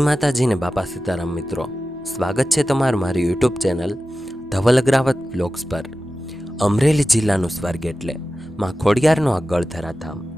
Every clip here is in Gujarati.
માતાજીને બાપા સીતારામ મિત્રો. સ્વાગત છે તમારું મારી YouTube channel Dhaval Agravat blogs પર. અમરેલી જિલ્લાનું સ્વર્ગ એટલે માં ખોડિયારનો આ ગળધરા ધામ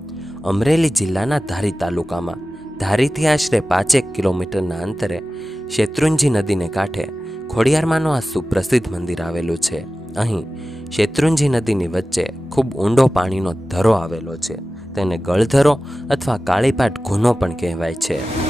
અમરેલી જિલ્લાના ધારી તાલુકામાં, ધારીથી આશરે પાંચેક કિલોમીટરના અંતરે શેત્રુંજી નદીને કાંઠે ખોડિયારમાંનું આ સુપ્રસિદ્ધ મંદિર આવેલું છે. અહીં શેત્રુંજી નદીની વચ્ચે ખૂબ ઊંડો પાણીનો ધરો આવેલો છે. તેને ગળધરો અથવા કાળીપાટ ગુનો પણ કહેવાય છે.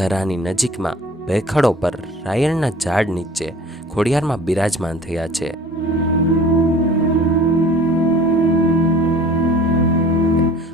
ધરાની નજીકમાં ભેખડો પર રાયણના ઝાડ નીચે ખોડિયારમાં બિરાજમાન થયા છે.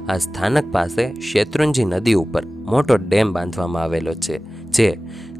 આ સ્થાનક પાસે શેત્રુંજી નદી ઉપર મોટો ડેમ બાંધવામાં આવેલો છે, જે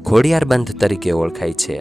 ખોડિયાર બંધ તરીકે ઓળખાય છે.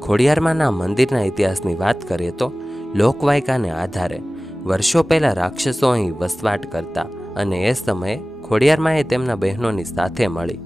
ખોડિયારમાંના મંદિરના ઇતિહાસની વાત કરીએ તો લોકવાયકાને આધારે વર્ષો પહેલાં રાક્ષસો અહીં વસવાટ કરતા અને એ સમયે ખોડિયારમાંએ તેમના બહેનોની સાથે મળી.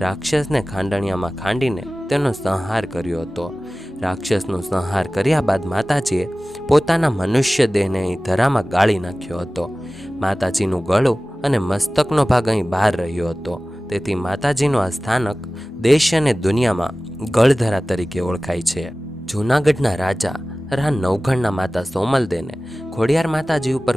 રાક્ષસને ખાંડણિયામાં ખાંડીને તેનો સંહાર કર્યો હતો. રાક્ષસનો સંહાર કર્યા બાદ માતાજીએ પોતાના મનુષ્ય દેહને અહીં ધરામાં ગાળી નાખ્યો હતો. માતાજીનું ગળું અને મસ્તકનો ભાગ અહીં બહાર રહ્યો હતો. તેથી માતાજીનું આ સ્થાનક દેશ અને દુનિયામાં ગળધરા તરીકે ઓળખાય છે. જૂનાગઢના રાજા રા નવઘણના માતા સોમલદેને ખોડિયાર માતાજી ઉપર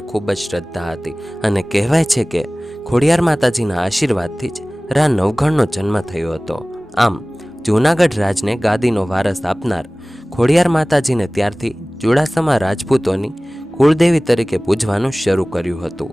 ખૂબ જ શ્રદ્ધા હતી અને કહેવાય છે કે ખોડિયાર માતાજીના આશીર્વાદથી જ રા નવઘણનો જન્મ થયો હતો. આમ, જૂનાગઢ રાજને ગાદીનો વારસ આપનાર ખોડિયાર માતાજીને ત્યારથી ચુડાસમા રાજપૂતોની કુળદેવી તરીકે પૂજવાનું શરૂ કર્યું હતું.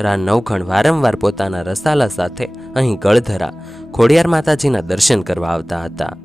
રા નવઘણ વારંવાર પોતાના રસાલા સાથે અહીં ગળધરા ખોડિયાર માતાજીના દર્શન કરવા આવતા હતા.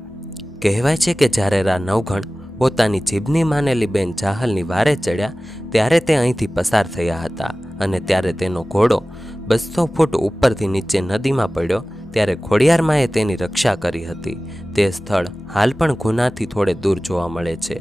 કહેવાય છે કે જ્યારે રા નવઘણ પોતાની જીભની માનેલી બેન ચાહલની વારે ચડ્યા, ત્યારે તે અહીંથી પસાર થયા હતા અને ત્યારે તેનો ઘોડો બસો ફૂટ ઉપરથી નીચે નદીમાં પડ્યો, ત્યારે ખોડિયારમાંએ તેની રક્ષા કરી હતી. તે સ્થળ હાલ પણ ગુનાથી થોડે દૂર જોવા મળે છે.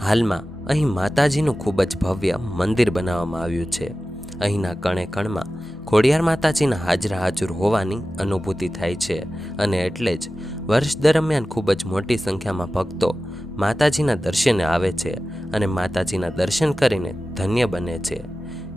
હાલમાં અહીં માતાજીનું ખૂબ જ ભવ્ય મંદિર બનાવવામાં આવ્યું છે. અહીંના કણે કણમાં ખોડિયાર માતાજીના હાજરા હાજર હોવાની અનુભૂતિ થાય છે અને એટલે જ વર્ષ દરમિયાન ખૂબ જ મોટી સંખ્યામાં ભક્તો માતાજીના દર્શને આવે છે અને માતાજીના દર્શન કરીને ધન્ય બને છે.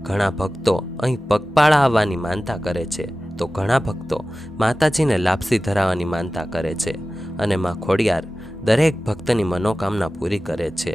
ઘણા ભક્તો અહીં પગપાળા આવવાની માનતા કરે છે. તો ઘણા ભક્તો માતાજીને લાપસી ધરાવવાની માનતા કરે છે અને માં ખોડિયાર દરેક ભક્તની મનોકામના પૂરી કરે છે.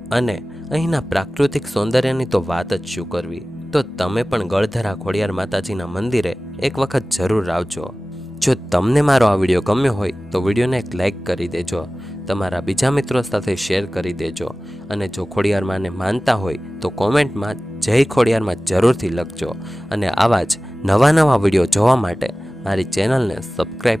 અને અહીંના પ્રાકૃતિક સૌંદર્યની તો વાત જ શું કરવી? તો તમે પણ ગળધરા ખોડિયાર માતાજીના મંદિરે એક વખત જરૂર આવજો. જો તમને મારો આ વીડિયો ગમ્યો હોય તો વિડીયોને એક લાઇક કરી દેજો. તમારા બીજા મિત્રો સાથે શેર કરી દેજો અને જો ખોડિયારમાંને માનતા હોય તો કોમેન્ટમાં જય ખોડિયારમાં જરૂરથી લખજો અને આવા જ નવા નવા વીડિયો જોવા માટે મારી ચેનલને સબસ્ક્રાઈબ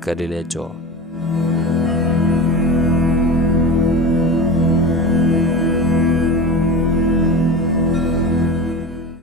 કરી લેજો.